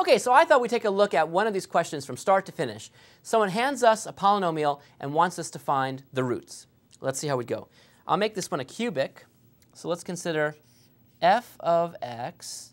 Okay, so I thought we'd take a look at one of these questions from start to finish. Someone hands us a polynomial and wants us to find the roots. Let's see how we go. I'll make this one a cubic. So let's consider f of x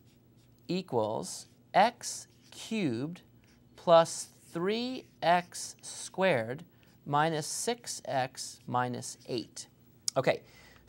equals x cubed plus 3x squared minus 6x minus 8. Okay,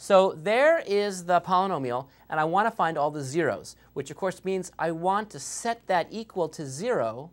so there is the polynomial, and I want to find all the zeros, which of course means I want to set that equal to 0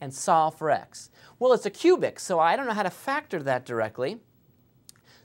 and solve for x. Well, it's a cubic, so I don't know how to factor that directly.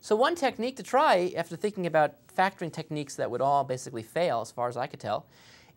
So one technique to try, after thinking about factoring techniques that would all basically fail as far as I could tell,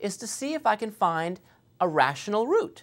is to see if I can find a rational root.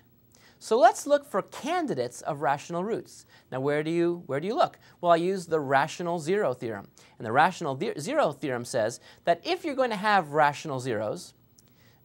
So let's look for candidates of rational roots. Now where do you, where do you look? Well, I use the rational zero theorem. And the rational zero theorem says that if you're going to have rational zeros,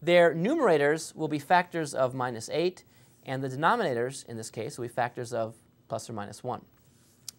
their numerators will be factors of minus 8, and the denominators, in this case, will be factors of plus or minus 1.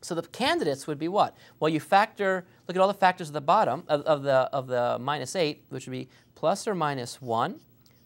So the candidates would be what? Well, you factor, look at all the factors at the bottom of, of, the, of the minus 8, which would be plus or minus 1,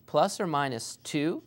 plus or minus 2,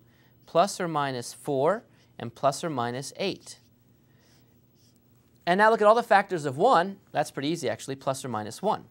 plus or minus 4, and plus or minus 8. And now look at all the factors of 1. That's pretty easy, actually, plus or minus 1.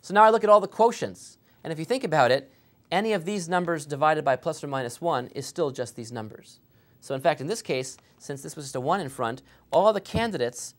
So now I look at all the quotients. And if you think about it, any of these numbers divided by plus or minus 1 is still just these numbers. So in fact, in this case, since this was just a 1 in front, all the candidates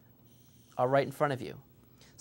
are right in front of you.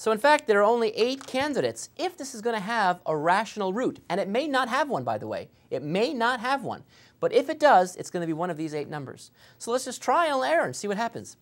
So in fact, there are only eight candidates if this is going to have a rational root. And it may not have one, by the way. It may not have one. But if it does, it's going to be one of these eight numbers. So let's just try and error and see what happens.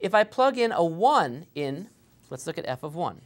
If I plug in a 1 in, let's look at f of 1.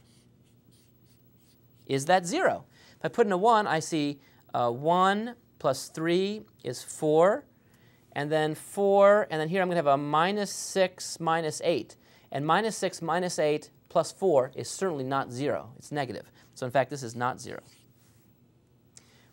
Is that 0? If I put in a 1, I see uh, 1 plus 3 is 4. And then 4, and then here I'm going to have a minus 6 minus 8. And minus 6 minus 8 plus 4 is certainly not 0. It's negative. So in fact, this is not 0.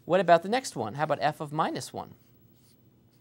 What about the next one? How about f of minus 1?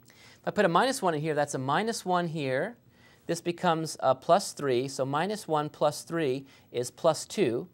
If I put a minus 1 in here, that's a minus 1 here. This becomes a plus 3. So minus 1 plus 3 is plus 2.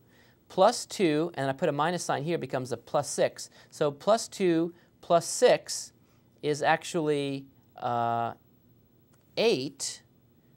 Plus 2, and I put a minus sign here, becomes a plus 6. So plus 2 plus 6 is actually uh, 8.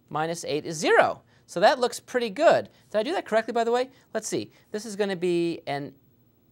Minus 8 is 0. So that looks pretty good. Did I do that correctly, by the way? Let's see. This is going to be an,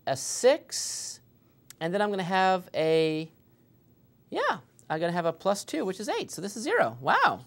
a 6, and then I'm going to have a, yeah, I'm going to have a plus 2, which is 8. So this is 0. Wow.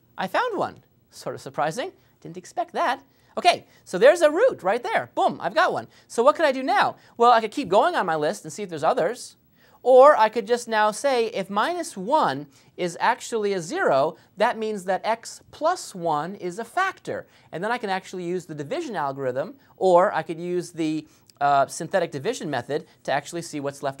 I found one. Sort of surprising. Didn't expect that. Okay, so there's a root right there. Boom, I've got one. So what could I do now? Well, I could keep going on my list and see if there's others. Or I could just now say if minus 1 is actually a 0, that means that x plus 1 is a factor. And then I can actually use the division algorithm, or I could use the uh, synthetic division method to actually see what's left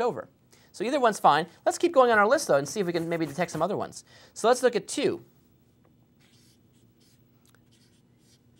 over. So either one's fine. Let's keep going on our list, though, and see if we can maybe detect some other ones. So let's look at 2.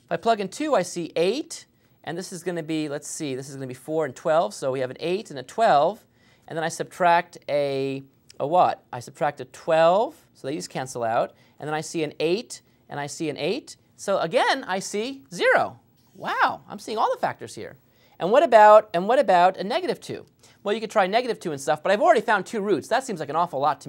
If I plug in 2, I see 8. And this is going to be, let's see, this is going to be 4 and 12. So we have an 8 and a 12 and then I subtract a, a what? I subtract a 12, so these cancel out, and then I see an 8, and I see an 8. So again, I see 0. Wow, I'm seeing all the factors here. And what about, and what about a negative 2? Well, you could try negative 2 and stuff, but I've already found two roots. That seems like an awful lot to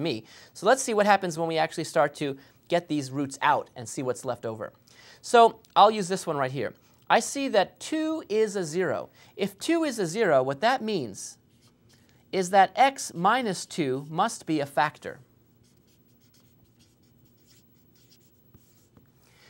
me. So let's see what happens when we actually start to get these roots out and see what's left over. So I'll use this one right here. I see that 2 is a 0. If 2 is a 0, what that means is that x minus 2 must be a factor.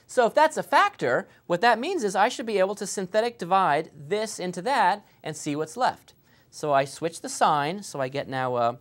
So if that's a factor, what that means is I should be able to synthetic divide this into that and see what's left. So I switch the sign, so I get now a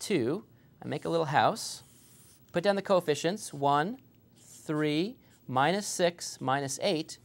2. I make a little house, put down the coefficients, 1, 3, minus 6, minus 8.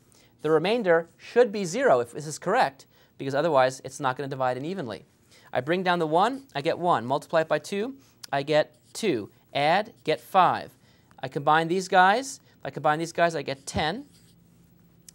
The remainder should be 0 if this is correct, because otherwise it's not going to divide unevenly. I bring down the 1, I get 1. Multiply it by 2, I get 2. Add, get 5. I combine these guys. If I combine these guys, I get 10.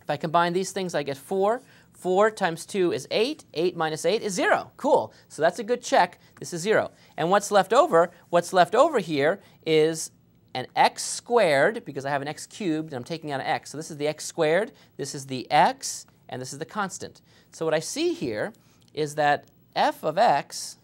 If I combine these things, I get 4. 4 times 2 is 8. 8 minus 8 is 0. Cool. So that's a good check. This is 0. And what's left over? What's left over here is an x squared, because I have an x cubed, and I'm taking out an x. So this is the x squared, this is the x, and this is the constant. So what I see here is that f of x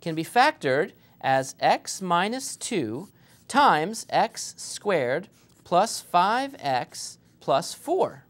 can be factored as x minus 2 times x squared plus 5x plus 4.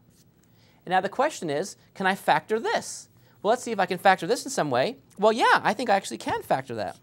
And now the question is, can I factor this? Well, let's see if I can factor this in some way. Well, yeah, I think I actually can factor that.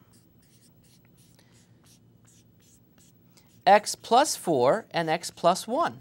x plus 4 and x plus 1.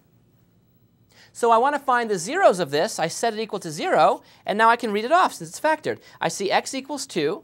So I want to find the zeros of this. I set it equal to 0, and now I can read it off since it's factored. I see x equals 2.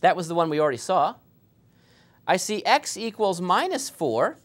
That was the one we already saw. I see x equals minus 4,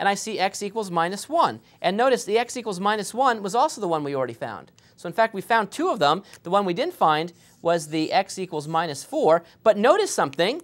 and I see x equals minus 1. And notice the x equals minus 1 was also the one we already found. So in fact, we found two of them. The one we didn't find was the x equals minus 4. But notice something.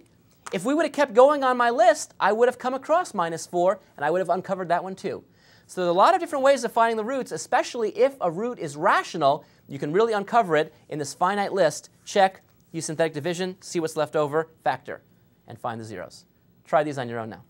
If we would have kept going on my list, I would have come across minus 4, and I would have uncovered that one too. So there's a lot of different ways of finding the roots, especially if a root is rational. You can really uncover it in this finite list. Check, use synthetic division, see what's left over, factor, and find the zeros. Try these on your own now.